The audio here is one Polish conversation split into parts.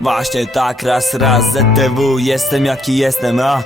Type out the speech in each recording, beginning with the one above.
Właśnie tak, raz, raz, ZTW, jestem jaki jestem, a?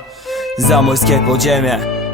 Zamojskie podziemie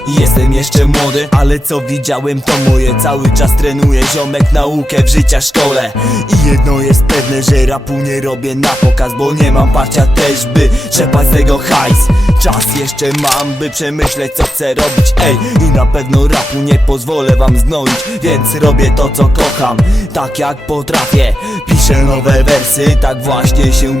Jestem jeszcze młody, ale co widziałem to moje. Cały czas trenuję ziomek naukę w życia szkole. I jedno jest pewne, że rapu nie robię na pokaz Bo nie mam parcia też, by czerpać z tego hajs. Czas jeszcze mam, by przemyśleć co chcę robić Ej, i na pewno rapu nie pozwolę wam zgnoić Więc robię to co kocham, tak jak potrafię. Piszę nowe wersy, tak właśnie się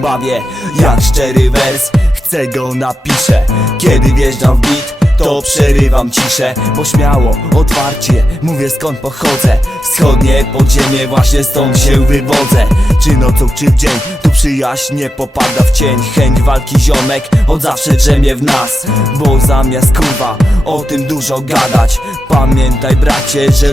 bawię. Jak szczery wers, chcę go napiszę. Kiedy wjeżdżam w beat to przerywam ciszę Bo śmiało, otwarcie Mówię skąd pochodzę. Wschodnie podziemie, właśnie stąd się wywodzę. Czy nocą, czy w dzień Tu przyjaźń nie popada w cień. Chęć walki ziomek Od zawsze drzemie w nas Bo zamiast kurwa O tym dużo gadać Pamiętaj bracie, że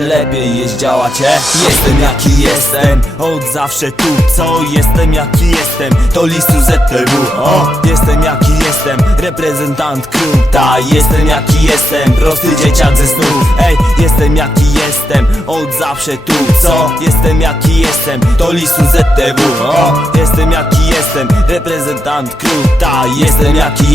lepiej jest działać e? Jestem jaki jestem Od zawsze tu co Jestem jaki jestem To listu ZTW o, Jestem jaki jestem Reprezentant Krunta Jestem jaki jestem. Prosty dzieciak ze snów Ej, jestem jaki jestem. Od zawsze tu co? Jestem jaki jestem. To listu ZTW o, Jestem jaki jestem. Reprezentant Krunta Jestem jaki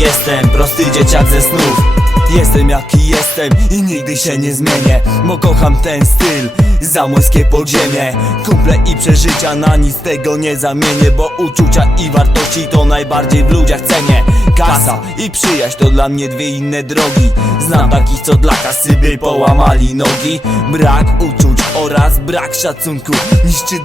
jestem. Prosty dzieciak ze snów Jestem jaki jestem i nigdy się nie zmienię Bo kocham ten styl, zamojskie podziemie. Kumple i przeżycia na nic tego nie zamienię Bo uczucia i wartości to najbardziej w ludziach cenię. Kasa i przyjaźń to dla mnie dwie inne drogi. Znam takich co dla kasy by połamali nogi. Brak uczuć oraz brak szacunku. Niszczy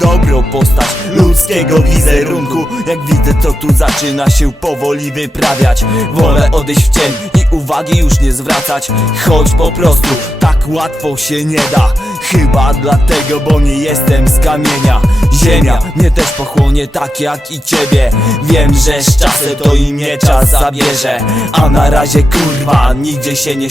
dobrą postać ludzkiego wizerunku. Jak widzę co tu zaczyna się powoli wyprawiać. Wolę odejść w cień i uwagi już nie zwracać. Choć po prostu tak łatwo się nie da Chyba dlatego, bo nie jestem z kamienia. Ziemia mnie też pochłonie tak jak i ciebie. Wiem, że z czasem to i mnie czas zabierze. A na razie kurwa nigdzie się nie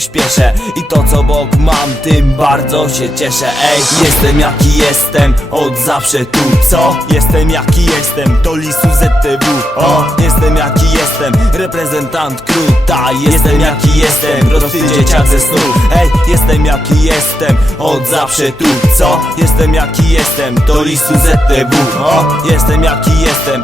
śpieszę. I to co bok mam tym bardzo się cieszę. Ej, jestem jaki jestem od zawsze tu Co? Jestem jaki jestem to listu ZTW O, jestem jaki jestem reprezentant kruta. Jestem jaki jestem prosty dzieciak ze snu. Ej, jestem jaki jestem od zawsze tu Co? Jestem jaki jestem to listu ZTW O, jestem jaki jestem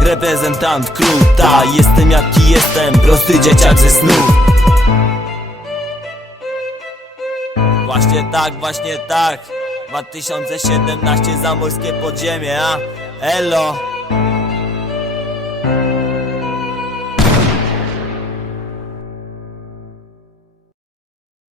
reprezentant kruta. Jestem jaki jestem prosty dzieciak ze snu. Właśnie tak, właśnie tak. 2017 Zamojskie podziemie, a? Elo